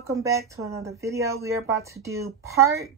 welcome back to another video. We are about to do part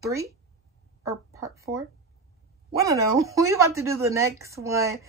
three or part four. One of them. We're about to do the next one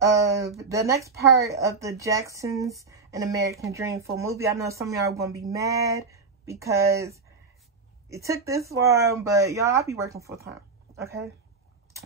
of the next part of the Jacksons and American Dream full movie. I know some of y'all are going to be mad because it took this long, but y'all, I'll be working full time. Okay.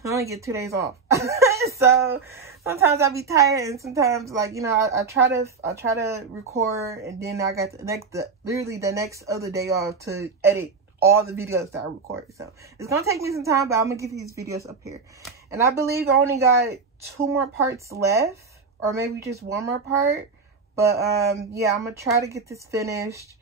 I only get two days off. so sometimes I'll be tired and sometimes like, you know, I, I, try to I try to record and then I got the next the literally the next other day off to edit all the videos that I record. So it's gonna take me some time, but I'm gonna get these videos up here. And I believe I only got two more parts left, or maybe just one more part. But um yeah, I'm gonna try to get this finished.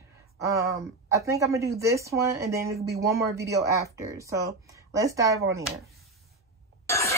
Um I think I'm gonna do this one and then it'll be one more video after. So let's dive on in.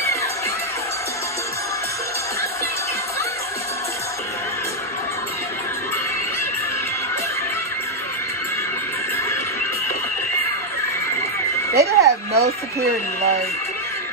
No security, like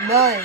none.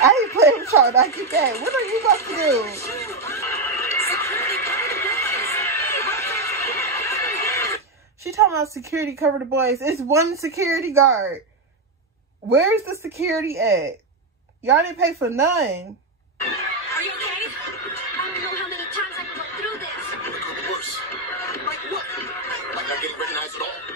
I ain't playing with y'all, not get that. What are you about to do? She talking about security cover the boys. It's one security guard. Where's the security at? Y'all didn't pay for none.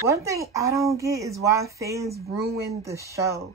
One thing I don't get is why fans ruin the show.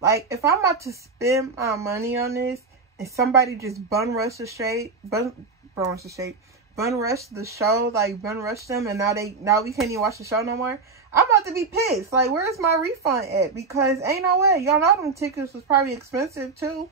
Like, if I'm about to spend my money on this and somebody just bun rush the straight, bun, bun rush the straight, bun rush the show, like bun rush them, and now they now we can't even watch the show no more. I'm about to be pissed. Like, where's my refund at? Because ain't no way. Y'all know them tickets was probably expensive too.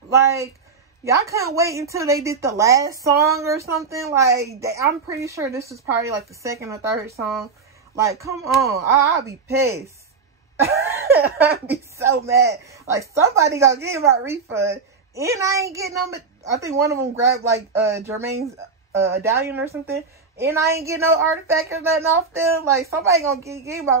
Like, y'all couldn't wait until they did the last song or something. Like, they, I'm pretty sure this is probably like the second or third song. Like, come on. I, will be pissed. I'll be so mad. Like, somebody gonna give my refund. And I ain't getting them. I think one of them grabbed, like, uh, Jermaine's uh, medallion or something. And I ain't getting no artifact or nothing off them. Like, somebody gonna give, give my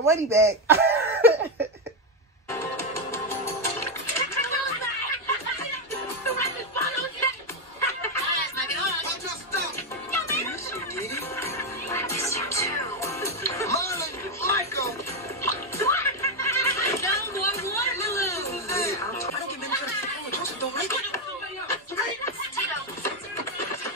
money back.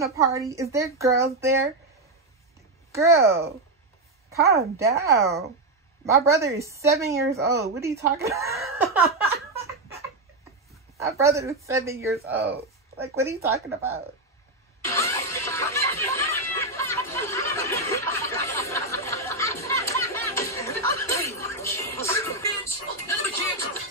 having a party? Is there girls there? Girl, calm down. My brother is seven years old. What are you talking about? My brother is seven years old. Like, what are you talking about?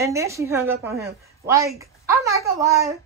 And then she hung up on him. Like, I'm not gonna lie.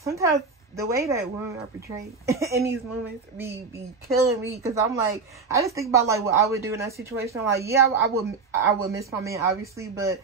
Sometimes the way that women are portrayed in these moments be be killing me because I'm like I just think about like what I would do in that situation. Like, yeah, I, I would I would miss my man obviously, but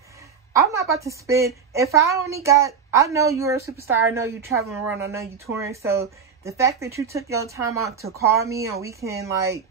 I'm not about to spend if I only got I know you're a superstar, I know you're traveling around, I know you're touring, so the fact that you took your time out to call me and we can like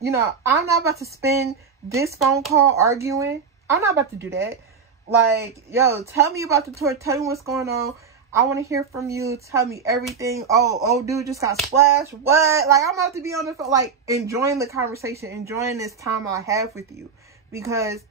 you know, I'm not about to spend this phone call arguing. I'm not about to do that. Like, yo, tell me about the tour. Tell me what's going on. I want to hear from you. Tell me everything. Oh, oh, dude just got splashed. What? Like, I'm about to be on the phone, like, enjoying the conversation, enjoying this time I have with you. Because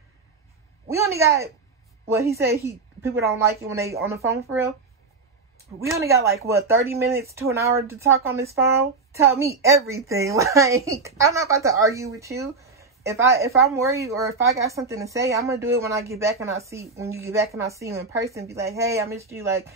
we only got, what he said, he people don't like it when they on the phone for real. We only got, like, what, 30 minutes to an hour to talk on this phone? Tell me everything. Like, I'm not about to argue with you if I if I'm worried or if I got something to say, I'm gonna do it when I get back and I see when you get back and I see you in person. Be like, hey, I missed you. Like,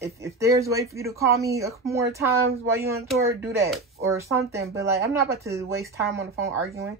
if if there's a way for you to call me a couple more times while you on tour, do that or something. But like, I'm not about to waste time on the phone arguing.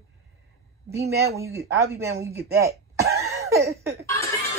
Be mad when you get. I'll be mad when you get back.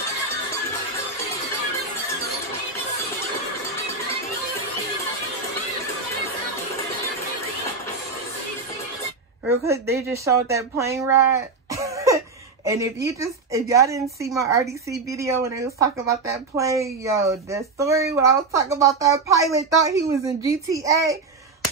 real quick, they just showed that plane ride. and if you just, if y'all didn't see my RDC video when they was talking about that plane, yo, the story when I was talking about that pilot thought he was in GTA,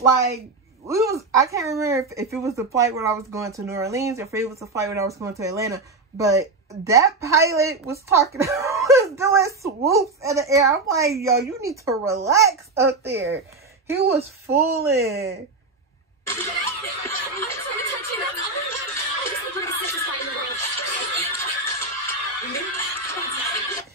like, we was, I can't remember if, if it was the flight when I was going to New Orleans or if it was the flight when I was going to Atlanta, but that pilot was talking, was doing swoops in the air. I'm like, yo, you need to relax up there. He was fooling.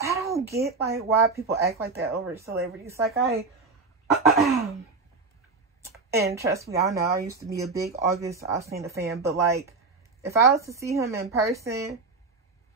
I don't get like why people act like that over celebrities. Like I and trust me, I know I used to be a big August Alsina fan, but like if I was to see him in person,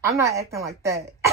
I'm not acting like that.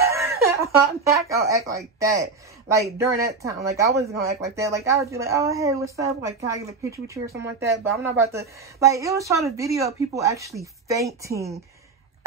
I'm not gonna act like that. Like during that time, like I wasn't gonna act like that. Like I would be like, oh hey, what's up? Like can I get a picture with you or something like that? But I'm not about to. Like it was trying to video people actually fainting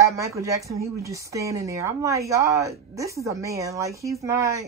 at Michael Jackson. He was just standing there. I'm like, y'all, this is a man. Like he's not.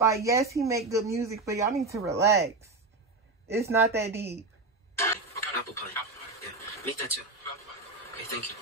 Like yes, he make good music, but y'all need to relax. It's not that deep. Apple pie. Yeah, make that too. Okay, thank you.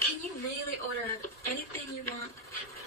Can you really order anything you want?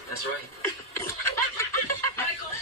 That's right. Michael!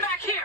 Back here!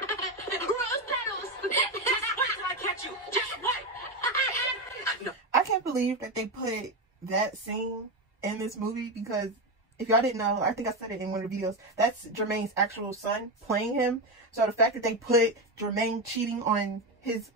Gross petals! Just wait till I catch you! Just wait! No. I can't believe that they put that scene in this movie because if y'all didn't know, I think I said it in one of the videos, that's Jermaine's actual son playing him. So the fact that they put Jermaine cheating on his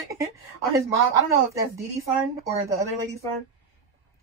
on his mom, I don't know if that's Dee's son or the other lady's son.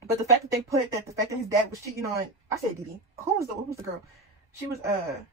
But the fact that they put that the fact that his dad was cheating on I said Dee. Who was the who was the girl? She was uh,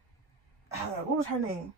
uh what was her name?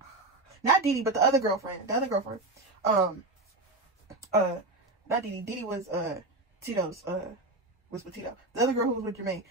Not Dee, but the other girlfriend. The other girlfriend. Um uh not Dee Dee. Dee Dee was uh Tito's uh was with Tito. The other girl who was with Jermaine.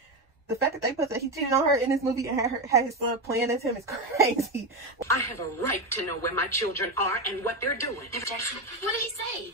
The fact that they put that he cheated on her in this movie and had, her, had his son playing as him is crazy. I have a right to know where my children are and what they're doing. Never Jackson, what did he say?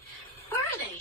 Where are they?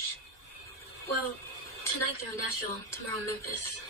Well, tonight they're in Nashville, tomorrow in Memphis.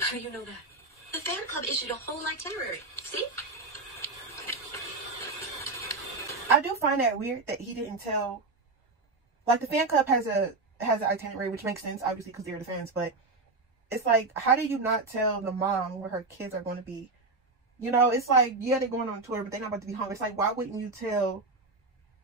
How do you know that? The fan club issued a whole itinerary. See? I do find that weird that he didn't tell. Like the fan club has a has an itinerary, which makes sense, obviously, because they're the fans. But it's like, how do you not tell the mom where her kids are going to be? You know, it's like, yeah, they're going on tour, but they're not about to be home. It's like, why wouldn't you tell?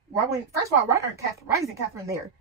Why wouldn't? First of all, why aren't Katherine? Why isn't Katherine there?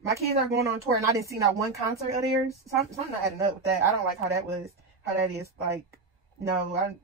My kids are going on tour, and I didn't see not one concert of theirs. So I'm, something not adding up with that. I don't like how that was. How that is like, no, I.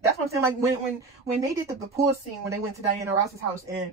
That's what I'm saying. Like when when when they did the, the pool scene when they went to Diana Ross's house and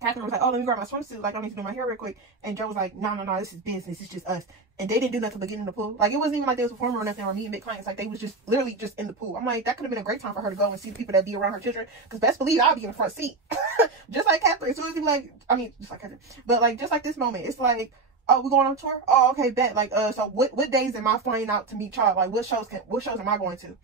Katherine was like, oh, let me grab my swimsuit. Like, I need to do my hair real quick. And Joe was like, no, no, no, this is business. It's just us. And they didn't do nothing but get in the pool. Like, it wasn't even like they was performing or nothing or meeting big clients. Like, they was just literally just in the pool. I'm like, that could have been a great time for her to go and see the people that be around her children. Because best believe I'll be in the front seat. just like Katherine. As soon as you like, I mean, just like Katherine. But, like, just like this moment. It's like, oh, we're going on tour? Oh, okay, bet. Like, uh, so what, what days am I flying out to meet Charles? Like, what shows can, what shows am I going to?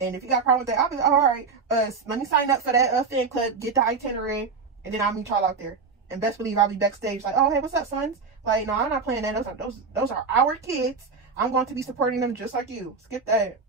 And if you got a problem with that, I'll be like, all right, uh, let me sign up for that uh, fan club, get the itinerary, and then I'll meet Charles out there. And best believe I'll be backstage like, oh, hey, what's up, sons? Like, no, I'm not playing that. Those are, those, those are our kids. I'm going to be supporting them just like you. Skip that.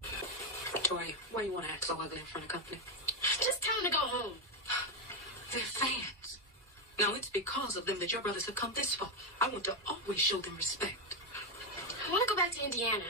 Tori, why you want to act so ugly in front of company? Just tell them to go home. They're fans. Now, it's because of them that your brothers have come this far. I want to always show them respect. I want to go back to Indiana.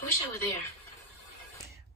I wish I were there.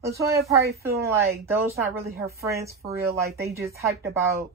Latoya probably feeling like those not really her friends for real. Like, they just hyped about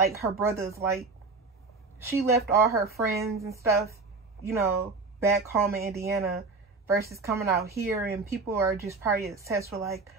like her brothers like she left all her friends and stuff you know back home in indiana versus coming out here and people are just probably obsessed with like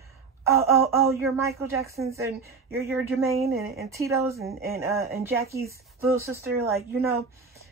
oh oh oh you're michael jackson's and you're you're jermaine and, and tito's and and uh and jackie's little sister like you know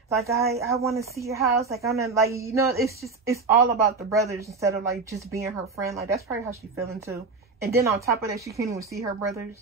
like i i want to see your house like i'm not like you know it's just it's all about the brothers instead of like just being her friend like that's probably how she feeling too. And then on top of that she can't even see her brothers.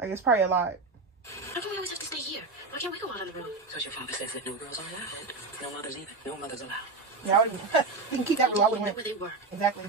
Like it's probably a lot how come we always have to stay here? Why can't we go out on the road? Because your father says that no girls are allowed. No mothers either. No mothers allowed. Yeah, we can keep that rule. I wouldn't. where they were. Exactly.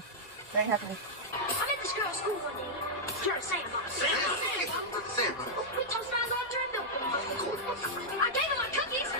That ain't happening. I met this girl at school one day. You're a Santa. Santa? Santa. We toast around all during the... I gave her my cookies.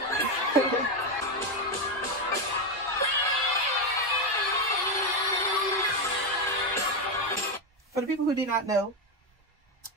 For the people who did not know,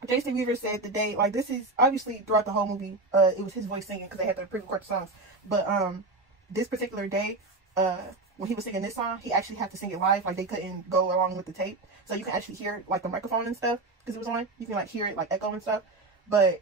Jason Weaver said the day like this is obviously throughout the whole movie. Uh, it was his voice singing because they had to pre-record songs. But um, this particular day, uh, when he was singing this song, he actually had to sing it live. Like they couldn't go along with the tape, so you can actually hear like the microphone and stuff because it was on. You can like hear it like echo and stuff. But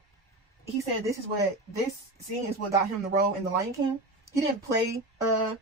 he said this is what this scene is what got him the role in The Lion King. He didn't play uh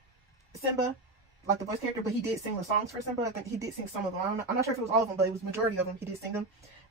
Simba like the voice character, but he did sing the songs for Simba. I think he did sing some of them. I'm not, I'm not sure if it was all of them, but it was majority of them. He did sing them.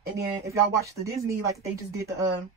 And then if y'all watch the Disney, like they just did the um,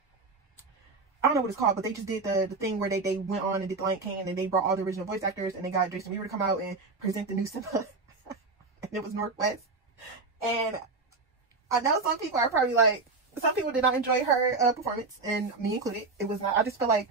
I don't know what it's called, but they just did the the thing where they they went on and did the Lion King, and they brought all the original voice actors, and they got Jason Weaver to come out and present the new Simba, and it was North West. And I know some people are probably like, some people did not enjoy her uh, performance, and me included. It was not. I just feel like,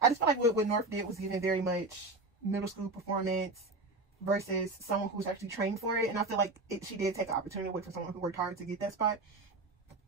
I just feel like what, what North did was given very much middle school performance versus someone who's actually trained for it. And I feel like it, she did take an opportunity away from someone who worked hard to get that spot.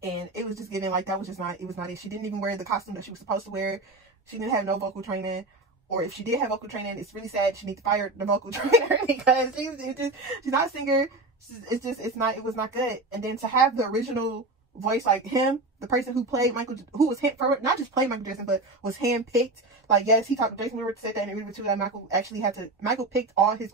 And it was just given like that was just not it was not it. She didn't even wear the costume that she was supposed to wear. She didn't have no vocal training. Or if she did have vocal training, it's really sad. She needs to fire the vocal trainer because she's just she's not a singer. She's, it's just it's not it was not good. And then to have the original voice like him, the person who played Michael, who was for not just played Michael Jackson, but was handpicked. Like yes, he talked. to Jason Weaver said that in an interview too. That Michael actually had to. Michael picked all his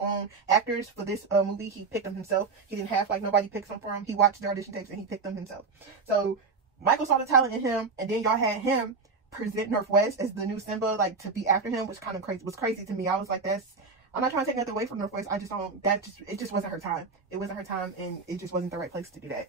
own actors for this uh, movie. He picked them himself. He didn't have like nobody pick them for him. He watched the audition tapes and he picked them himself. So Michael saw the talent in him, and then y'all had him present North West as the new Simba, like to be after him, which kind of crazy was crazy to me. I was like, that's. I'm not trying to take nothing away from North West. I just don't. That just it just wasn't her time. It wasn't her time, and it just wasn't the right place to do that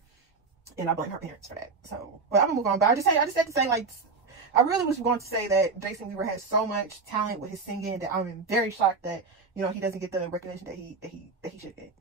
and I blame her parents for that. So, but I'm gonna move on. But I just say, I just had to say, like, I really was going to say that Jason Weaver has so much talent with his singing that I'm very shocked that you know he doesn't get the recognition that he that he that he should get.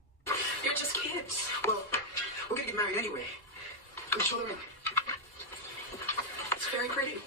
You're just kids. Well, we're gonna get married anyway. You show the ring? It's very pretty.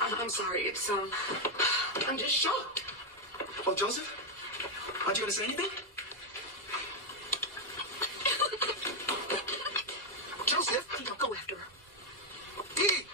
I'm, I'm sorry. It's um. I'm just shocked. Well, Joseph, aren't you gonna say anything? Joseph, Theo, go after her. Dee.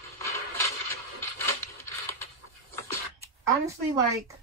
Honestly, like,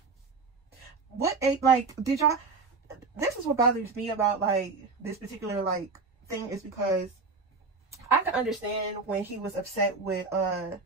what a like did y'all? This is what bothers me about like this particular like thing is because I can understand when he was upset with uh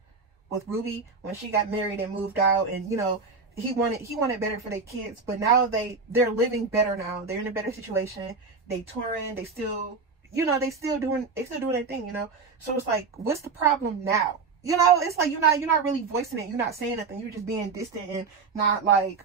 with Ruby when she got married and moved out, and you know he wanted he wanted better for their kids, but now they they're living better now. They're in a better situation. They touring. They still you know they still doing they still doing their thing. You know, so it's like what's the problem now? You know, it's like you're not you're not really voicing it. You're not saying nothing. You're just being distant and not like,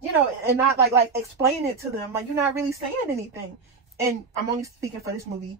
you know, and not like like explaining it to them. Like you're not really saying anything. And I'm only speaking for this movie.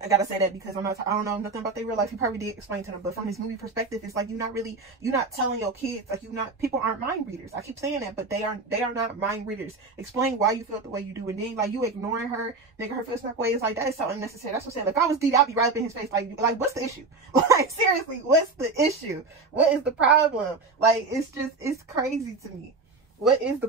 I gotta say that because I'm not. I don't know nothing about their real life. He probably did explain to them, but from his movie perspective, it's like you're not really. You're not telling your kids. Like you're not. People aren't mind readers. I keep saying that, but they are. They are not mind readers. Explain why you felt the way you do, and then like you ignoring her, making her feel some way. It's like that is so unnecessary. That's what I'm saying. If I was Dee, I'd be right up in his face. Like, like what's the issue? Like seriously, what's the issue? What is the problem? Like it's just it's crazy to me. What is the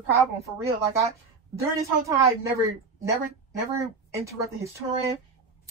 problem for real? Like I during this whole time, I've never, never, never interrupted his touring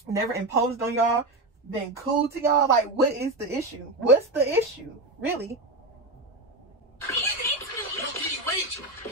never imposed on y'all, been cool to y'all. Like, what is the issue? What's the issue? Really?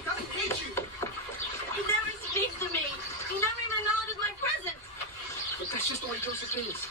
No, hate you. He never speaks to me. He never even acknowledges my presence. But that's just the way Joseph is.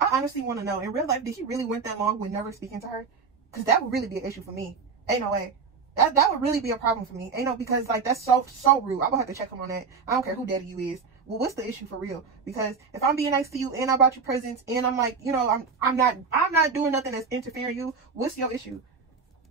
I honestly want to know in real life, did he really went that long with never speaking to her? Because that would really be an issue for me. Ain't no way. That that would really be a problem for me. Ain't no because like that's so so rude. I would have to check him on that. I don't care who daddy you is. Well, what's the issue for real? Because if I'm being nice to you and I bought you presents and I'm like, you know, I'm I'm not I'm not doing nothing that's interfering you. What's your issue?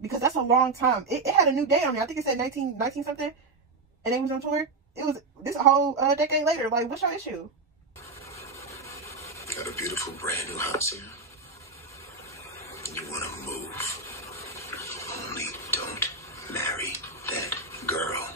Because that's a long time. It, it had a new date on there. I think it said 19 19 something, and they was on tour. It was this whole uh, decade later. Like, what's your issue? Got a beautiful brand new house here. You want to move. Only don't marry that girl.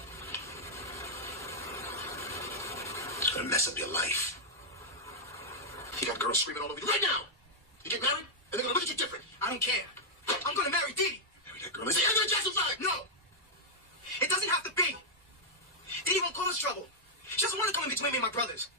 It's gonna mess up your life. You got girls screaming all over you right now. You get married, and they're gonna look at you different. I don't care. I'm gonna marry Dee. Marry that girl. Say Andrew Jackson five. No. It doesn't have to be. Dee won't cause trouble. She doesn't want to come in between me and my brothers.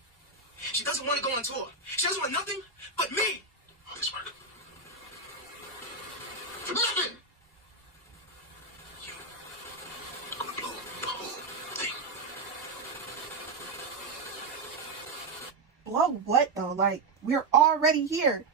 She doesn't want to go on tour. She doesn't want nothing but me. All this work. For nothing. You gonna blow the whole thing. Blow what though? Like, we're already here.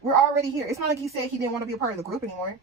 we're already here. It's not like he said he didn't want to be a part of the group anymore.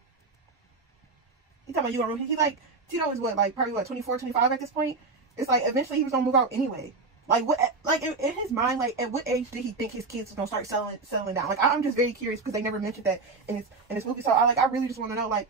He talking about you on he like Tito is what like probably what 24, 25 at this point. It's like eventually he was gonna move out anyway. Like what? Like in, in his mind, like at what age did he think his kids was gonna start selling settling down? Like I'm just very curious because they never mentioned that in his in this movie. So I like I really just want to know like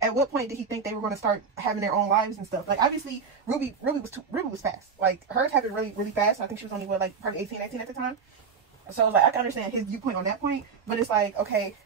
at what point did he think they were going to start having their own lives and stuff? Like obviously Ruby Ruby was too, Ruby was fast. Like hers happened really really fast. I think she was only what like probably 18, 19 at the time. So I was like I can understand his viewpoint on that point, but it's like okay,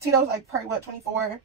Tito's like probably what 24.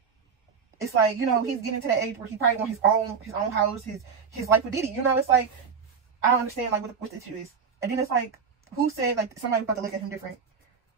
It's like you know he's getting to that age where he probably want his own his own house, his his life with Dee Dee. You know, it's like I don't understand like what, what the issue is. And then it's like, who said like somebody's about to look at him different?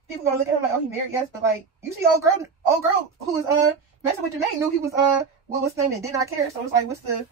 People gonna look at him like, oh, he married, yes, but like you see, old girl, old girl who was uh messing with Jermaine knew he was uh what was name and did not care. So it's like, what's the?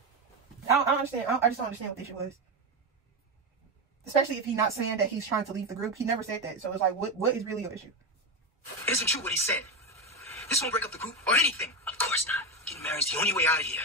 I don't, I don't understand. I, don't, I just don't understand what the issue was. Especially if he's not saying that he's trying to leave the group. He never said that. So it's like, what what is really your issue? It isn't true what he said. This won't break up the group or anything. Of course not. Getting married is the only way out of here.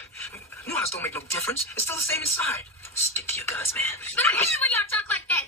New house don't make no difference. It's still the same inside. Stick to your guns, man. But I hate it when y'all talk like that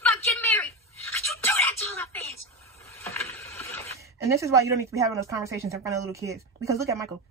about getting married. Could you do that to all our fans? And this is why you don't need to be having those conversations in front of little kids. Because look at Michael.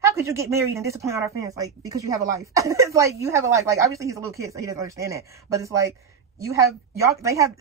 How could you get married and disappoint all our fans? Like, because you have a life. it's like, you have a life. Like, obviously he's a little kid, so he doesn't understand that. But it's like, you have, y'all, they have,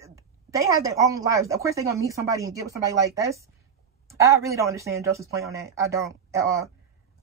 they have their own lives. Of course they're to meet somebody and get with somebody like that's, I really don't understand Joseph's point on that. I don't at all.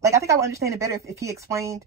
Like, I think I would understand it better if, if he explained,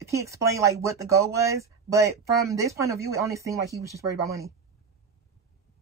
if he explained, like, what the goal was. But from this point of view, it only seemed like he was just worried about money.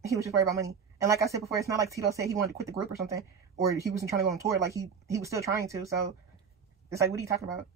He was just worried about money. And like I said before, it's not like Tito said he wanted to quit the group or something, or he wasn't trying to go on tour. Like he he was still trying to. So it's like, what are you talking about?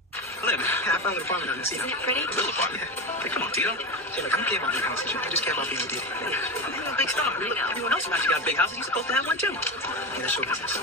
Look, I found an apartment on the scene. Isn't it pretty? Little apartment. Hey, come on, Tito. Hey, look, I don't care about big houses. I just care about being a deal. You're a big star. I mean, look, everyone else around you got big houses. You're supposed to have one too. Yeah, that's your business.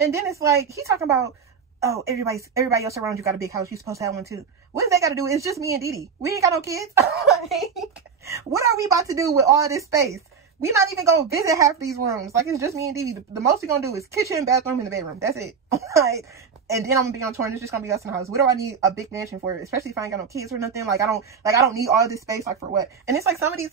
And then it's like he's talking about, oh, everybody's everybody else around you got a big house. You're supposed to have one too. What does that got to do? It's just me and Dee Dee. We ain't got no kids. like, what are we about to do with all this space? we not even gonna visit half these rooms. Like it's just me and Dee. The, the most we gonna do is kitchen, bathroom, and the bedroom. That's it. like, and then I'm gonna be on tour, and it's just gonna be us in the house. What do I need a big mansion for? Especially if I ain't got no kids or nothing. Like I don't, like I don't need all this space. Like for what? And it's like some of these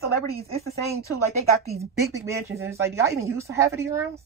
celebrities, it's the same too. Like they got these big, big mansions, and it's like, do y'all even use half of these rooms?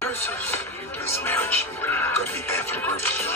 This marriage gonna be bad for the group.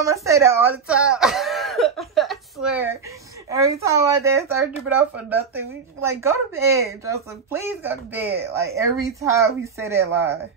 Me and my mama say that all the time. I swear. Every time my dad starts tripping out for nothing, we like go to bed, Joseph. Please go to bed. Like every time we say that line.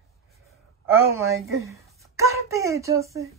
Oh my goodness. Go to bed, Joseph.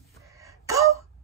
Go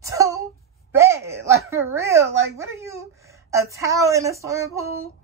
to bed. Like for real. Like what are you? A towel in a swimming pool?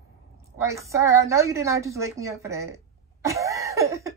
Like, sir, I know you did not just wake me up for that.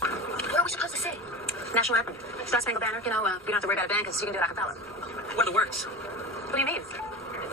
What are we supposed to say? National anthem. Star Spangled Banner. You know, uh, you don't have to worry about a band because you can do it a cappella. What are the words? What do you mean?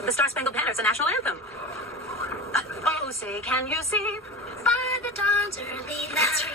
The Star Spangled Banner. It's a national anthem. Uh, oh, say, can you see? By the dawn's early light.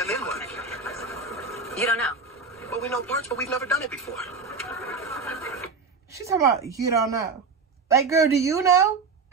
And then what? You don't know. Well, we know parts, but we've never done it before. She's talking about you don't know. Like, girl, do you know?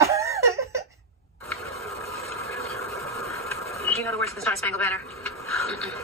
Do you know the words to the Star Spangled Banner?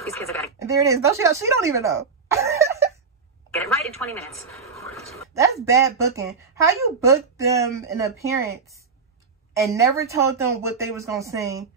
These kids have got to there it is. No, she she don't even know. get it right in 20 minutes. That's bad booking. How you booked them an appearance and never told them what they was gonna sing,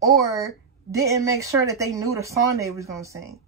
or didn't make sure that they knew the song they was gonna sing.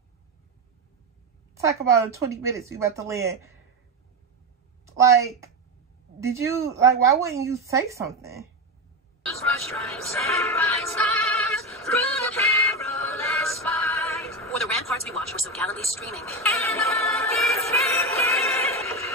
Talk about 20 minutes. You about to land. Like, did you like? Why wouldn't you say something? Ramparts we were so gallantly streaming.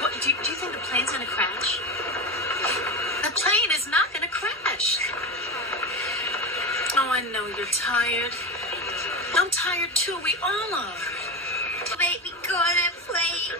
What, do, you- do you think the plane's gonna crash? The plane is not gonna crash. Oh, I know you're tired. I'm tired too. We all are. Make me go on that plane.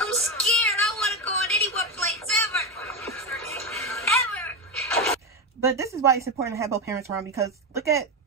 I'm scared. I want to go on any more planes ever. Ever. But this is why it's important to have both parents around because look at he he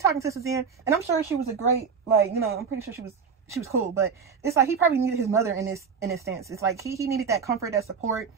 talking to Suzanne, and I'm sure she was a great like you know I'm pretty sure she was she was cool, but it's like he probably needed his mother in this in this stance. It's like he he needed that comfort, that support,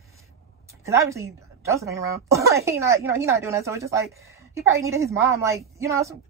because obviously Joseph ain't around. like he not you know he not doing that, so it's just like he probably needed his mom, like you know, some,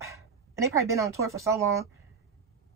and they probably been on tour for so long.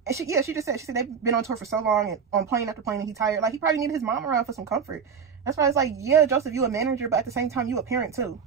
And she, yeah, she just said, she said they've been on tour for so long and on plane after plane and he tired. Like, he probably needed his mom around for some comfort. That's why it's like, yeah, Joseph, you a manager, but at the same time, you a parent too.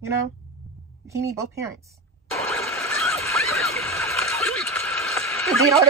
You know? He need both parents. You know what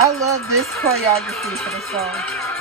I love this choreography for you to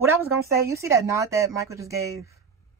What I was gonna say, you see that nod that Michael just gave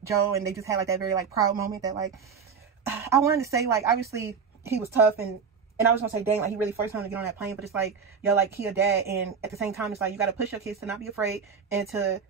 Joe, and they just had like that very like proud moment that like I wanted to say like obviously he was tough and and I was gonna say dang like he really forced him to get on that plane, but it's like yo like he a dad, and at the same time it's like you gotta push your kids to not be afraid and to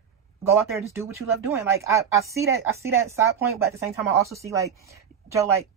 go out there and just do what you love doing. Like I I see that I see that side point, but at the same time I also see like Joe like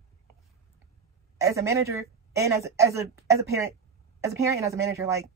as a manager and as as a as a parent as a parent and as a manager like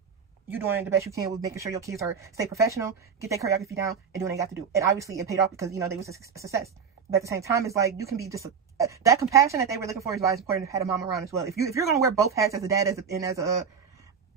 you doing the best you can with making sure your kids are stay professional get their choreography down and do what they got to do and obviously it paid off because you know they was a, su- a success but at the same time it's like you can be just a, uh, that compassion that they were looking for is why it's important to have a mom around as well if you if you're going to wear both hats as a dad as a, and as a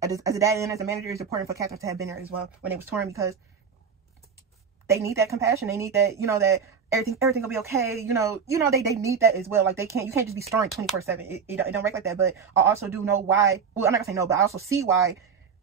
as, a dad and as a manager it's important for Katherine to have been there as well when they was touring because they need that compassion. They need that, you know, that everything everything will be okay. You know, you know they they need that as well. Like they can't you can't just be starring twenty four seven. It it don't, it don't work like that. But I also do know why. Well, I'm not gonna say no, but I also see why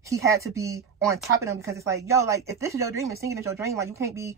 he had to be on top of them because it's like yo, like if this is your dream and singing is your dream, like you can't be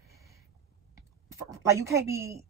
like you can't be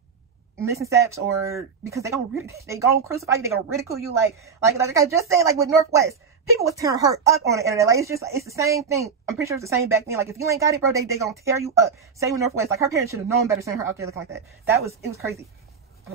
missing steps or because they gonna they gonna crucify you, they gonna ridicule you like like like I just said like with North West. People was tearing her up on the internet. Like it's just like it's the same thing. I'm pretty sure it's the same back then. Like if you ain't got it, bro, they they gonna tear you up. Same with North West. Like her parents should have known better, sending her out there looking like that. That was it was crazy.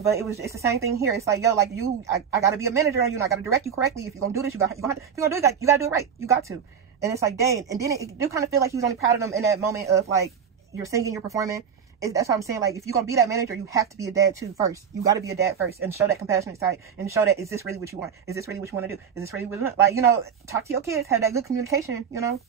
But it was it's the same thing here. It's like yo, like you, I, I gotta be a manager on you, and I gotta direct you correctly. If you're gonna do this, you got you gonna you're gonna do it, you got, you gotta do it right. You got to. And it's like dang. And then it, it do kind of feel like he was only proud of them in that moment of like you're singing, you're performing. It, that's what I'm saying. Like if you're gonna be that manager, you have to be a dad too first. You got to be a dad first and show that compassionate side and show that is this really what you want? Is this really what you want to do? Is this really what you want? Like you know, talk to your kids, have that good communication. You know,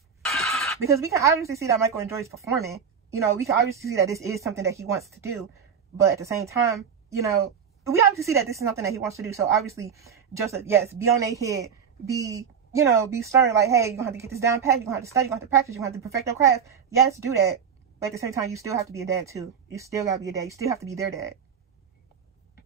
because we can obviously see that Michael enjoys performing. You know, we can obviously see that this is something that he wants to do, but at the same time, you know, we obviously see that this is something that he wants to do. So obviously, Joseph, yes, be on their head, be you know, be starting like, hey, you're gonna have to get this down pat, you're gonna have to study, you're gonna have to practice, you're gonna have to perfect your craft. Yes, do that. But at the same time, you still have to be a dad too. You still gotta be a dad. You still have to be their dad.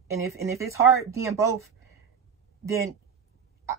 And if and if it's hard being both, then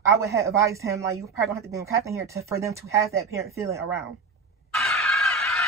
I- would have advised him like you probably gonna have to be a captain here to for them to have that parent feeling around.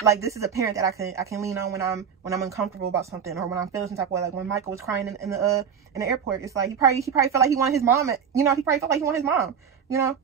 Like this is a parent that I can I can lean on when I'm when I'm uncomfortable about something or when I'm feeling some type of way. Like when Michael was crying in, in the uh in the airport, it's like he probably he probably felt like he wanted his mom. You know, he probably felt like he wanted his mom. You know,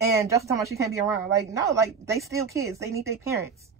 and Justin talking about she can't be around. Like no, like they still kids. They need their parents.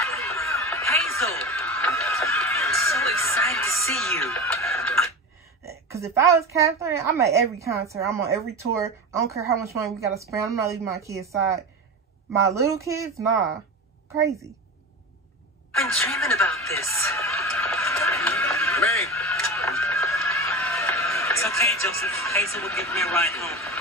Hazel! I'm so excited to see you. Cause if I was Katherine, I'm at every concert. I'm on every tour. I don't care how much money we gotta spend. I'm not leaving my kids' side. My little kids, nah, crazy. I've been dreaming about this. May, It's okay, Joseph. Hazel will give me a ride home.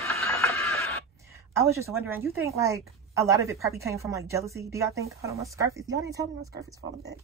I was just wondering. You think like a lot of it probably came from like jealousy? Do y'all think? Hold on, my scarf is. Y'all didn't tell me my scarf is falling back.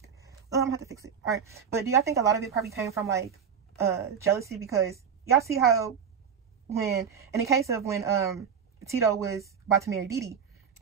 Oh, I'm gonna have to fix it. All right, but do y'all think a lot of it probably came from like uh jealousy because y'all see how when in the case of when um Tito was about to marry Dee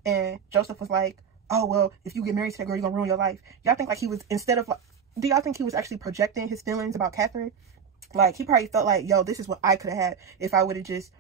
and Joseph was like, oh well, if you get married to that girl, you're gonna ruin your life. Y'all think like he was instead of like, do y'all think he was actually projecting his feelings about Katherine? Like he probably felt like, yo, this is what I could have had if I would have just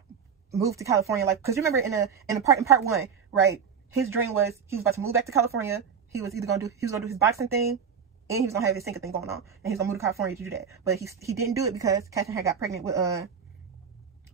moved to California. Like, cause you remember in a in the part in part one, right? His dream was he was about to move back to California. He was either gonna do he was gonna do his boxing thing, and he was gonna have his singer thing going on, and he was gonna move to California to do that. But he he didn't do it because Katherine had got pregnant with uh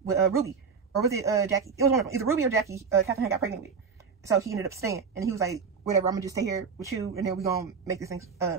with uh Ruby, or was it uh Jackie? It was one of them, either Ruby or Jackie. Uh, Katherine had got pregnant with, so he ended up staying, and he was like, whatever, I'm gonna just stay here with you, and then we gonna make this thing uh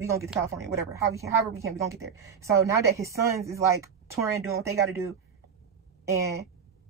we gonna get to California, whatever. How we can, however we can, we gonna get there. So now that his sons is like touring, doing what they got to do, and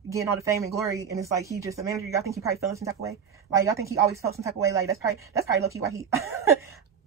getting all the fame and glory, and it's like he just a manager. Y'all think he probably felt some type of way? Like y'all think he always felt some type of way? Like that's probably that's probably low key why he.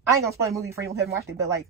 I ain't gonna spoil the movie for anyone who haven't watched it, but like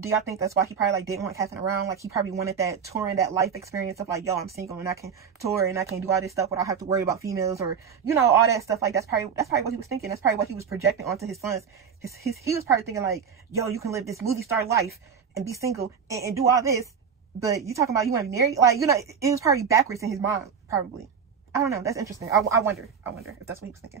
do y'all think that's why he probably like didn't want Katherine around? Like he probably wanted that touring, that life experience of like, yo, I'm single and I can tour and I can do all this stuff without have to worry about females or you know all that stuff. Like that's probably that's probably what he was thinking. That's probably what he was projecting onto his sons. His his he was probably thinking like, yo, you can live this movie star life and be single and, and do all this, but you talking about you want to be married? Like you know, it, was probably backwards in his mind, probably. I don't know. That's interesting. I, I wonder. I wonder if that's what he was thinking.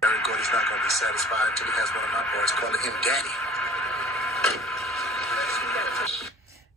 Gordy's not going to be satisfied until he has one of my boys calling him daddy.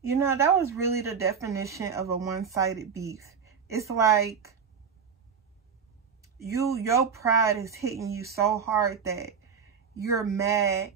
You know, that was really the definition of a one-sided beef. It's like you your pride is hitting you so hard that you're mad.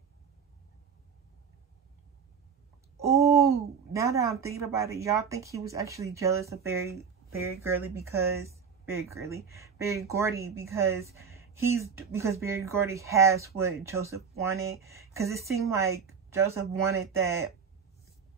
Ooh, now that I'm thinking about it, y'all think he was actually jealous of Barry Barry Gurley because Barry Gurley, Berry Gordy because he's because Berry Gordy has what Joseph wanted. Because it seemed like Joseph wanted that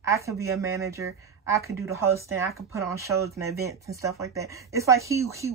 I can be a manager. I can do the hosting. I can put on shows and events and stuff like that. It's like he he.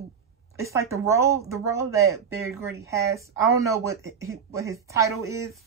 It's like the role the role that Berry Gordy has. I don't know what he, what his title is,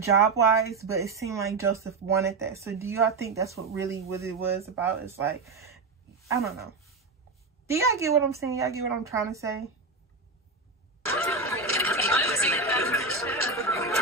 job wise, but it seemed like Joseph wanted that. So do y'all think that's what really what it was about? It's like I don't know. Do y'all get what I'm saying? Y'all get what I'm trying to say?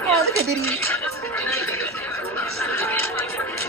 Oh, look at Dee Dee.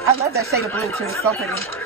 I love that shade of blue too. It's so pretty.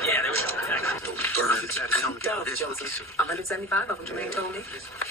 Birds come down this Joseph. 175 of them, Jermaine told me.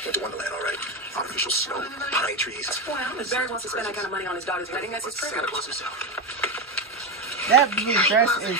Went to Wonderland, all right. Artificial snow, pine trees. Well, if Berry wants to spend that kind of money on his daughter's wedding, that's his Santa privilege. Claus himself. That blue dress is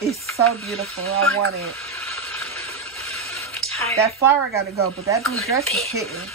is so beautiful. I want it. That flower gotta go, but that blue dress is hitting.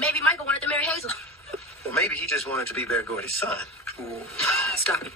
Maybe Michael wanted to marry Hazel. Well, maybe he just wanted to be Berry Gordy's son. Stop it.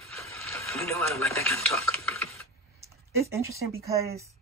You know I don't like that kind of talk. It's interesting because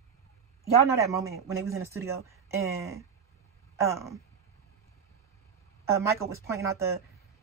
y'all know that moment when they was in the studio and um uh, Michael was pointing out the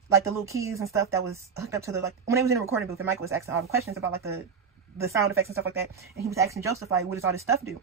like the little keys and stuff that was hooked up to the like when they was in the recording booth and Michael was asking all the questions about like the the sound effects and stuff like that. And he was asking Joseph like what does all this stuff do?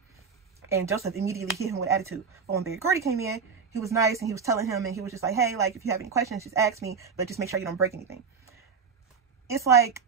And Joseph immediately hit him with attitude. But when Berry Gordy came in he was nice and he was telling him and he was just like hey like if you have any questions just ask me but just make sure you don't break anything. It's like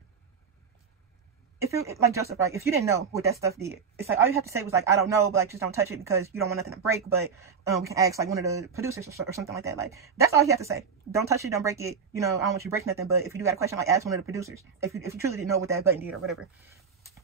if it like Joseph, right? If you didn't know what that stuff did, it's like all you have to say was like, I don't know, but like just don't touch it because you don't want nothing to break. But um, we can ask like one of the producers or, or something like that. Like that's all you have to say. Don't touch it, don't break it. You know, I don't want you to break nothing. But if you do got a question, like ask one of the producers. If you if you truly didn't know what that button did or whatever.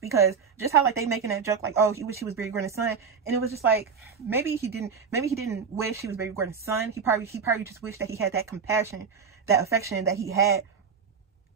Because just how like they making that joke like, oh, he wish he was Barry Gordon's son, and it was just like maybe he didn't, maybe he didn't wish he was Barry Gordon's son. He probably he probably just wished that he had that compassion, that affection that he had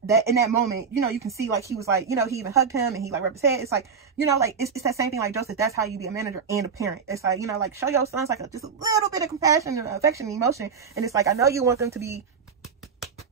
that in that moment, you know, you can see like he was like, you know, he even hugged him and he like rubbed his head. It's like, you know, like it's, it's that same thing like Joseph. That's how you be a manager and a parent. It's like, you know, like show your sons like a, just a little bit of compassion and affection and emotion. And it's like, I know you want them to be,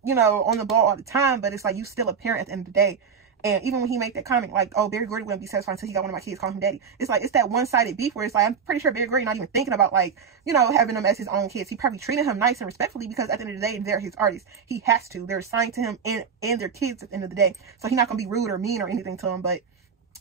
you know, on the ball all the time, but it's like you still a parent at the end of the day. And even when he made that comment, like, oh, Berry Gordy wouldn't be satisfied until he got one of my kids calling him daddy. It's like, it's that one-sided beef where it's like, I'm pretty sure Berry Gordy not even thinking about, like, you know, having them as his own kids. He probably treated him nice and respectfully because at the end of the day, they're his artists. He has to. They're assigned to him and, and their kids at the end of the day. So he's not going to be rude or mean or anything to them. But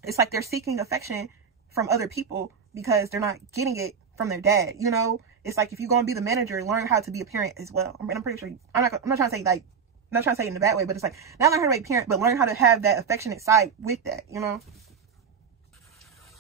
it's like they're seeking affection from other people because they're not getting it from their dad. You know, it's like if you're going to be the manager, learn how to be a parent as well. I mean, I'm pretty sure, I'm not, I'm not trying to say like, I'm not trying to say it in a bad way, but it's like not learn how to be a parent, but learn how to have that affectionate side with that, you know?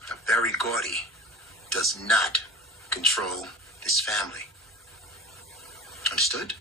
Now, Berry Gordy does not control this family. Understood?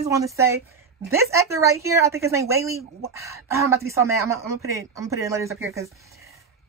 Just want to say this actor right here, I think his name Whaley. I'm about to be so mad. I'm, I'm gonna put it. I'm gonna put it in letters up here because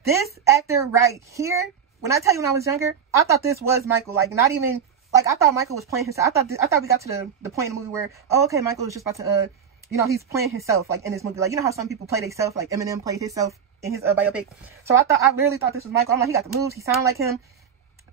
this actor right here. When I tell you when I was younger, I thought this was Michael. Like not even like I thought Michael was playing himself. I thought th- I thought we got to the the point in the movie where oh okay Michael was just about to uh you know he's playing himself like in this movie. Like you know how some people play themselves like Eminem played himself in his uh, biopic. So I thought I literally thought this was Michael. I'm like, he got the moves, he sounded like him.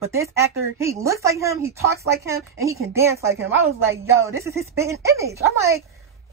But this actor, he looks like him, he talks like him, and he can dance like him. I was like, yo, this is his spitting image. I'm like,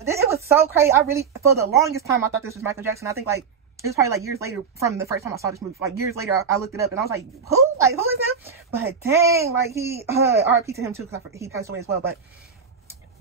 it was so crazy. I really, for the longest time, I thought this was Michael Jackson. I think like it was probably like years later from the first time I saw this movie. Like years later, I, I looked it up and I was like, who? Like who is him? But dang, like he, uh, RIP to him too because he passed away as well. But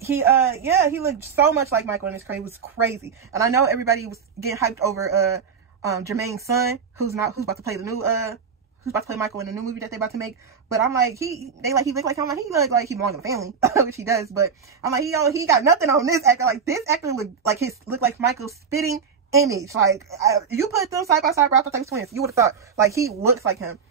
he, uh, yeah, he looked so much like Michael in crazy. It was crazy. And I know everybody was getting hyped over uh, um, Jermaine's son, who's not, who's about to play the new, uh, who's about to play Michael in the new movie that they about to make. But I'm like, he, they like, he looked like him. Like, he looked like he belonged in the family, which he does. But I'm like, he, he got nothing on this actor. Like, this actor looked like his, looked like Michael spitting image. Like, I, you put them side by side, bro, I thought they twins. You would have thought, like, he looks like him.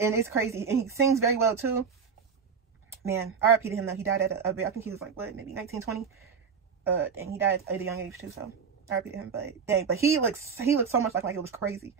And it's crazy. And he sings very well, too. Man, RIP to him, though. He died at a, a I think he was, like, what, maybe 1920? Uh, and he died at a young age, too, so RIP to him. But, dang, but he looks, he looks so much like Michael. It was crazy.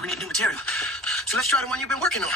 We need new material. So let's try the one you've been working on.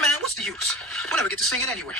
Man, what's the use? We'll never get to sing it anyway.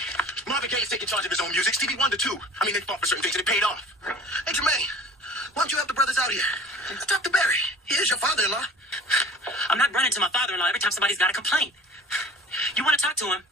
Marvin Gaye is taking charge of his own music. Stevie Wonder, too. I mean, they fought for certain things and it paid off. Hey, Jermaine, why don't you help the brothers out here? Dr. Berry, he is your father-in-law. I'm not running to my father-in-law every time somebody's got a complaint. You want to talk to him?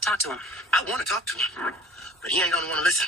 Talk to him. I want to talk to him, but he ain't gonna want to listen.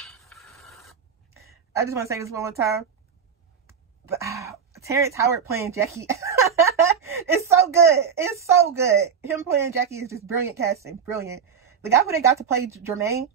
I just want to say this one more time. But, uh, Terrence Howard playing Jackie. it's so good. It's so good. Him playing Jackie is just brilliant casting. Brilliant. The guy who they got to play Jermaine,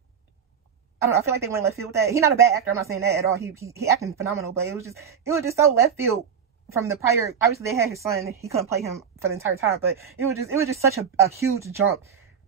I don't know. I feel like they went left field with that. He's not a bad actor. I'm not saying that at all. He he, he acting phenomenal, but it was just it was just so left field from the prior. Obviously, they had his son. He couldn't play him for the entire time, but it was just it was just such a, a huge jump.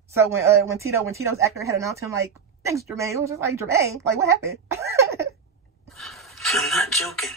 So when uh when Tito when Tito's actor had announced him like thanks Jermaine, it was just like Jermaine, like what happened? I'm not joking.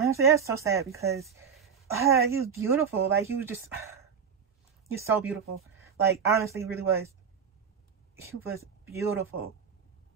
Honestly that's so sad because uh, he was beautiful. Like he was just was so beautiful. Like honestly he really was. He was beautiful.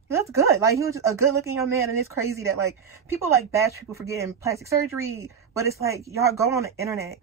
He looked good. Like he was a good looking young man and it's crazy that like people like bash people for getting plastic surgery but it's like y'all go on the internet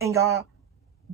and y'all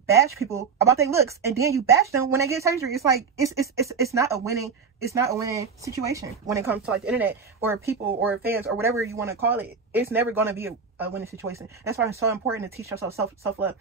bash people about their looks and then you bash them when they get surgery it's like it's it's it's, it's not a winning it's not a winning situation when it comes to like the internet or people or fans or whatever you want to call it it's never going to be a, a winning situation that's why it's so important to teach yourself self self-love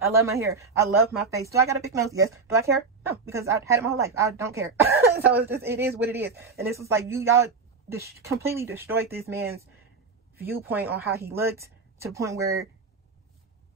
I love my hair. I love my face. Do I got a big nose? Yes. Do I care? No, because I've had it my whole life. I don't care. so it's just, it is what it is. And this was like, you, y'all completely destroyed this man's viewpoint on how he looked to the point where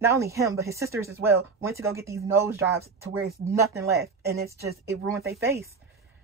not only him, but his sisters as well, went to go get these nose jobs to where it's nothing left. And it's just, it ruined their face.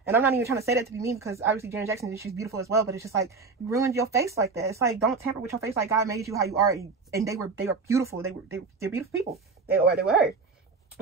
And I'm not even trying to say that to be mean because obviously Janet Jackson, she's beautiful as well. But it's just like, ruined your face like that. It's like, don't tamper with your face like God made you how you are. And they were, they were beautiful. They were, they, they're beautiful people. They were, they were.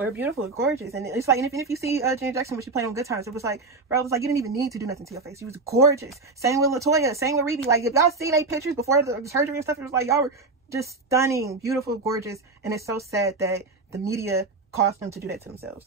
Were beautiful, gorgeous. And it's like, and if, and if you see uh, Janet Jackson when she played on Good Times, it was like, bro, it was like, you didn't even need to do nothing to your face. She was gorgeous. Same with La Toya, same with Rebbie. Like, if y'all see they pictures before the surgery and stuff, it was like, y'all were just stunning, beautiful, gorgeous. And it's so sad that the media caused them to do that to themselves.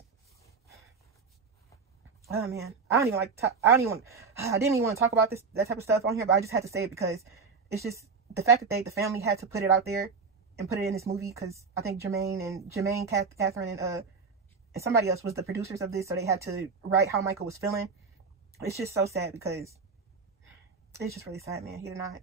Oh man, I don't even like. Talk, I don't even. I didn't even want to talk about this that type of stuff on here, but I just had to say it because it's just the fact that they, the family, had to put it out there and put it in this movie because I think Jermaine and Jermaine, Kath, Katherine, and uh, and somebody else was the producers of this, so they had to write how Michael was feeling. It's just so sad because it's just really sad, man. He did not.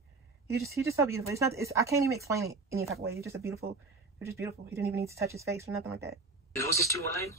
He just he just so beautiful. It's not. It's I can't even explain it any type of way. He's just a beautiful. He's just beautiful. He didn't even need to touch his face or nothing like that. Nose is too wide.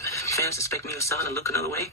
Fans expect me to sound and look another way.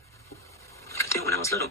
I did when I was little.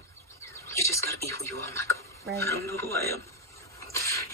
You just gotta be who you are, Michael. Right. I don't know who I am.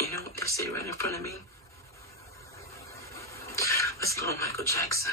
You know what they say right in front of me? Let's little Michael Jackson.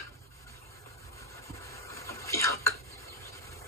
Yuck.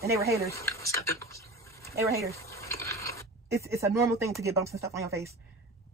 And they were haters. It's got pimples. They were haters. It's it's a normal thing to get bumps and stuff on your face.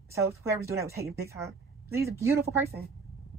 So whoever's doing that was hating big time. He's a beautiful person.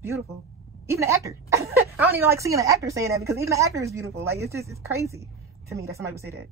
Beautiful. Even the actor. I don't even like seeing an actor saying that because even the actor is beautiful. Like it's just it's crazy to me that somebody would say that.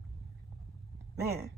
Man.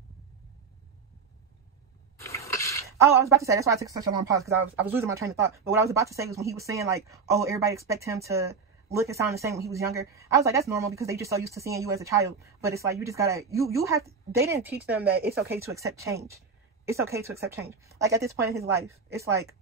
Oh, I was about to say that's why I took such a long pause because I was I was losing my train of thought. But what I was about to say was when he was saying like, oh, everybody expect him to look and sound the same when he was younger. I was like, that's normal because they just so used to seeing you as a child. But it's like you just gotta you you have to, they didn't teach them that it's okay to accept change. It's okay to accept change. Like at this point in his life, it's like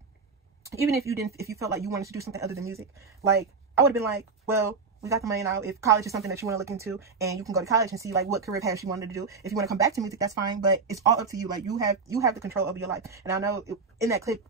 even if you didn't if you felt like you wanted to do something other than music, like I would have been like, well, got the money now. If college is something that you want to look into, and you can go to college and see like what career path you wanted to do. If you want to come back to music, that's fine. But it's all up to you. Like you have you have the control over your life. And I know in that clip,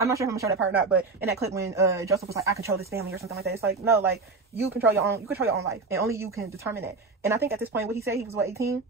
I'm not sure if I'm gonna show that part or not, but in that clip when uh, Joseph was like, "I control this family" or something like that, it's like no, like you control your own, you control your own life, and only you can determine that. And I think at this point, what he said, he was what 18.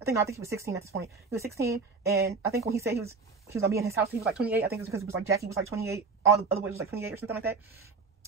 I think no, I think he was 16 at this point. He was 16, and I think when he said he was he was gonna be in his house, he was like 28. I think it was because it was like Jackie was like 28, all the other boys was like 28 or something like that.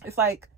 It's like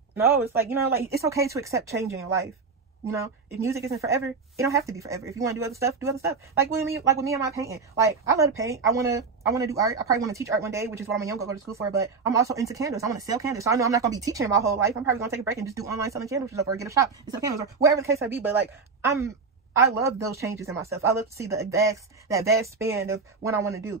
no, it's like you know, like it's okay to accept change in your life. You know, if music isn't forever, it don't have to be forever. If you want to do other stuff, do other stuff. Like with me, like with me and my painting. Like I love to paint. I wanna, I wanna do art. I probably wanna teach art one day, which is what I'm gonna go to school for. But I'm also into candles. I wanna sell candles. So I know I'm not gonna be teaching my whole life. I'm probably gonna take a break and just do online selling candles or get a shop and sell candles or whatever the case may be. But like I'm, I love those changes in myself. I love to see the vast, that vast span of what I want to do.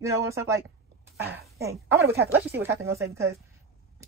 You know, what I'm saying? like, dang. I wonder what Katherine. Let's just see what Katherine gonna say because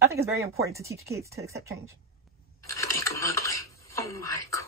I think it's very important to teach kids to accept change. I think I'm ugly. Oh, Michael.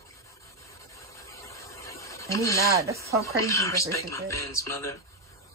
And he's not. That's so crazy. I that this respect my said. fans, mother.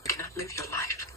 You cannot live your life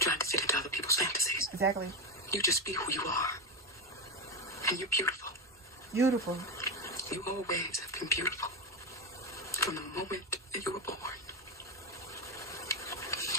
trying to fit into other people's fantasies. Exactly. You just be who you are. And you're beautiful. Beautiful. You always have been beautiful. From the moment that you were born.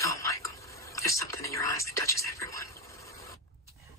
Oh, Michael. There's something in your eyes that touches everyone.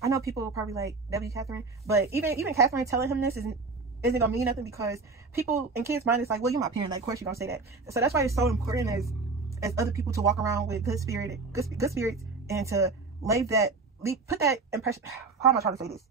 I know people will probably like W Katherine, but even even Katherine telling him this isn't isn't gonna mean nothing because people in kids' mind is like, well, you're my parent, like, of course you're gonna say that. So that's why it's so important as as other people to walk around with good spirit, good good spirits, and to leave that, leave, put that impression. How am I trying to say this?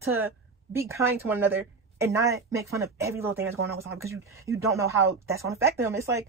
To be kind to one another and not make fun of every little thing that's going on with someone because you you don't know how that's gonna affect them. It's like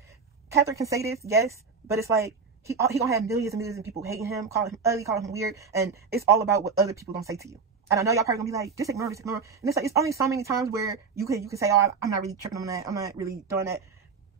Katherine can say this, yes, but it's like he uh, he gonna have millions and millions of people hating him, calling him ugly, calling him weird, and it's all about what other people gonna say to you. And I know y'all probably gonna be like, just ignore, just ignore. And it's like it's only so many times where you can you can say, oh, I'm not really tripping on that. I'm not really doing that.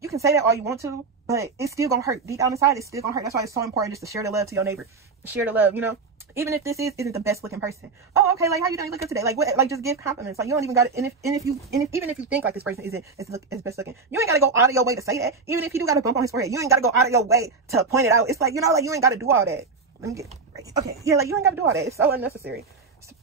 You can say that all you want to, but it's still gonna hurt. Deep down inside, it's still gonna hurt. That's why it's so important just to share the love to your neighbor. Share the love, you know. Even if this is isn't the best looking person. Oh, okay, like how you doing? Good today. Like what? Like just give compliments. Like you don't even got. And if and if you and if even if you think like this person isn't as look as best looking, you ain't gotta go out of your way to say that. Even if you do got a bump on his forehead, you ain't gotta go out of your way to point it out. It's like you know, like you ain't gotta do all that. Let me get okay. Yeah, like you ain't gotta do all that. It's so unnecessary.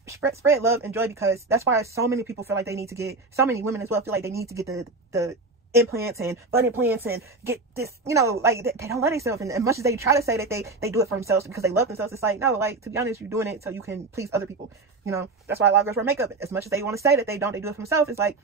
Spread spread love and joy because that's why so many people feel like they need to get. So many women as well feel like they need to get the the implants and butt implants and get this, you know, like they, they don't love themselves. And as much as they try to say that they they do it for themselves because they love themselves, it's like no, like to be honest, you're doing it so you can please other people. You know, that's why a lot of girls wear makeup. As much as they want to say that they don't, they do it for themselves. It's like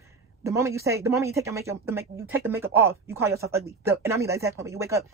the moment you say, the moment you take your makeup, the make you take the makeup off, you call yourself ugly. The, and I mean the exact moment you wake up,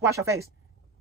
wash your face.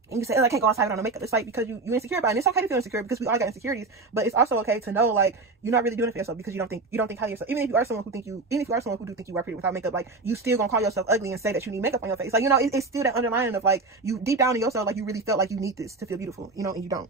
And you say, oh, I can't go outside without no makeup. It's like because you you insecure about it. And it's okay to feel insecure because we all got insecurities. But it's also okay to know like you're not really doing it for yourself because you don't think you don't think highly yourself. Even if you are someone who think you, even if you are someone who do think you are pretty without makeup, like you still gonna call yourself ugly and say that you need makeup on your face. Like you know, it, it's still that underlying of like you deep down in yourself, like you really felt like you need this to feel beautiful, you know, and you don't.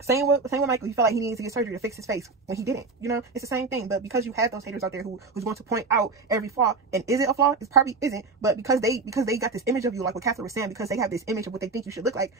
Same with same with Michael. He felt like he needed to get surgery to fix his face when he didn't. You know, it's the same thing. But because you have those haters out there who who's going to point out every flaw, and is it a flaw? It probably isn't. But because they because they got this image of you, like what Katherine was saying, because they have this image of what they think you should look like,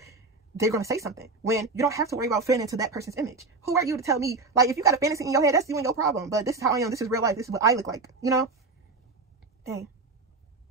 they're gonna say something when you don't have to worry about fitting into that person's image. Who are you to tell me? Like if you got a fantasy in your head, that's you and your problem. But this is how I am. This is real life. This is what I look like. You know. Dang.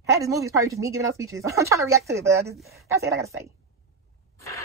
Had this movie is probably just me giving out speeches. I'm trying to react to it, but I just gotta say what I gotta say.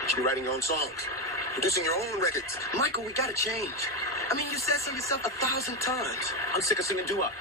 You should be writing your own songs, producing your own records. Michael, we gotta change. I mean, you said so yourself a thousand times. I'm sick of singing doo-wop.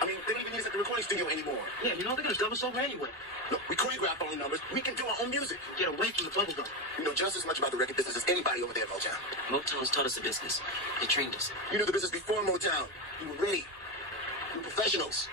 I mean, they don't even use it at the recording studio anymore. Yeah, you know, they're gonna dub us over anyway. Look, we choreograph our own numbers. We can do our own music. Get away from the bubblegum. You know just as much about the record business as anybody over there at Motown. Motown's taught us the business. They trained us. You knew the business before Motown. You were ready. You were professionals.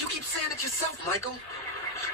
You keep saying it yourself, Michael.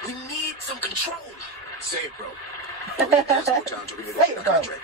We need some control. Say it, bro. Or we ask Motown to renegotiate Say it, bro. contract.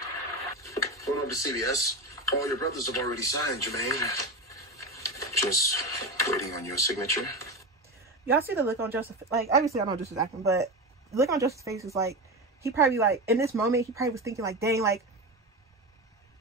Going on to CBS. All your brothers have already signed, Jermaine. Just waiting on your signature. y'all see the look on Joseph like obviously I know Joseph's acting, but the look on Joseph's face is like he probably like in this moment he probably was thinking like dang like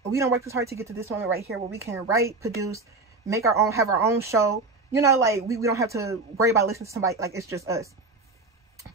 we don't work this hard to get to this moment right here where we can write, produce, make our own have our own show. You know, like we, we don't have to worry about listening to somebody like it's just us.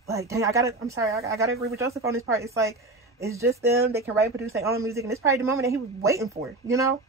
Like dang, I gotta I'm sorry, I, I gotta agree with Joseph on this part. It's like it's just them, they can write and produce their own music and it's probably the moment that he was waiting for, you know?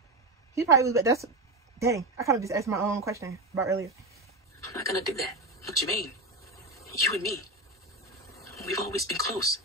He probably was but that's dang, I kinda just asked my own question about earlier. I'm not gonna do that. Look, Jermaine, you and me, we've always been close.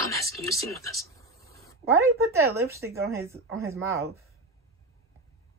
I'm asking you to sing with us. Why did he put that lipstick on his on his mouth?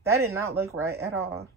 that did not look right at all.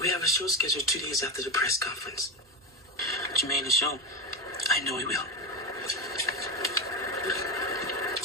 We have a show scheduled two days after the press conference. Jermaine, the show. I know he will.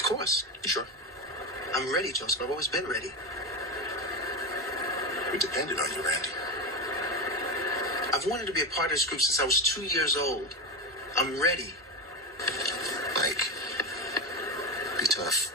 Of course. Sure? I'm ready, Joseph. I've always been ready. We depended on you, Randy. I've wanted to be a part of this group since I was two years old. I'm ready. Mike, be tough.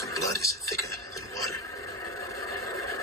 The blood is thicker than water.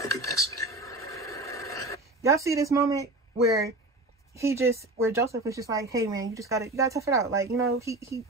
We'll be back someday. Y'all see this moment where he just where Joseph was just like, hey man, you just gotta you gotta tough it out. Like, you know, he he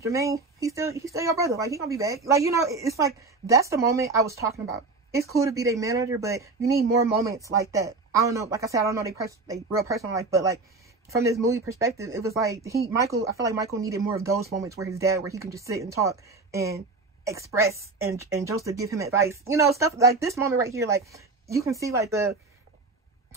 Jermaine, he's still he's still your brother. Like he gonna be back. Like, you know, it's like that's the moment I was talking about. It's cool to be their manager, but you need more moments like that. I don't know, like I said, I don't know they pers- they real personal life, but like from this movie perspective, it was like he Michael. I feel like Michael needed more of those moments where his dad, where he can just sit and talk and express, and and Joseph give him advice. You know, stuff like this moment right here. Like you can see like the,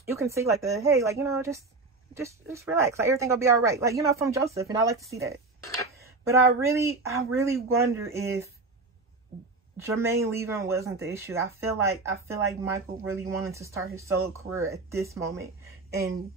you can see like the hey, like you know, just just just relax. Like everything gonna be all right. Like you know, from Joseph, and I like to see that. But I really, I really wonder if Jermaine leaving wasn't the issue. I feel like I feel like Michael really wanted to start his solo career at this moment, and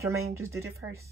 Jermaine just did it first.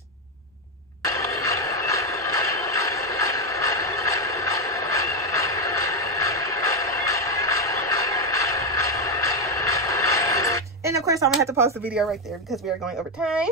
And of course, I'm gonna have to post the video right there because we are going over time.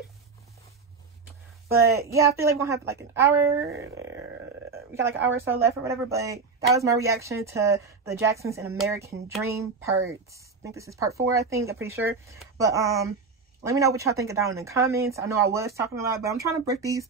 But yeah, I feel like we're gonna have like an hour. We got like an hour or so left or whatever. But that was my reaction to the Jacksons and American Dream parts. I think this is part four. I think I'm pretty sure. But um, let me know what y'all think down in the comments. I know I was talking a lot, but I'm trying to break these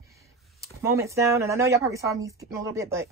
moments down. And I know y'all probably saw me skipping a little bit, but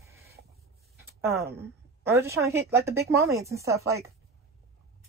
um, I was just trying to hit like the big moments and stuff. Like,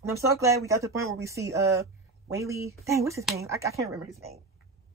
and I'm so glad we got to the point where we see uh Whaley. Dang, what's his name? I, I can't remember his name.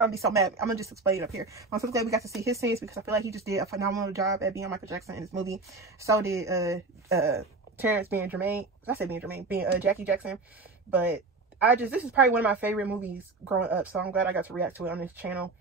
I'm gonna be so mad. I'm gonna just explain it up here. I'm so glad we got to see his scenes because I feel like he just did a phenomenal job at being Michael Jackson in this movie. So did uh uh Terrence being Jermaine. I said being Jermaine, being uh Jackie Jackson. But I just this is probably one of my favorite movies growing up. So I'm glad I got to react to it on this channel.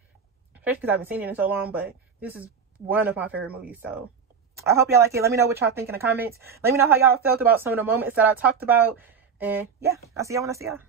Especially because I haven't seen it in so long, but this is one of my favorite movies. So I hope y'all like it. Let me know what y'all think in the comments. Let me know how y'all felt about some of the moments that I talked about. And yeah, I'll see y'all when I see y'all.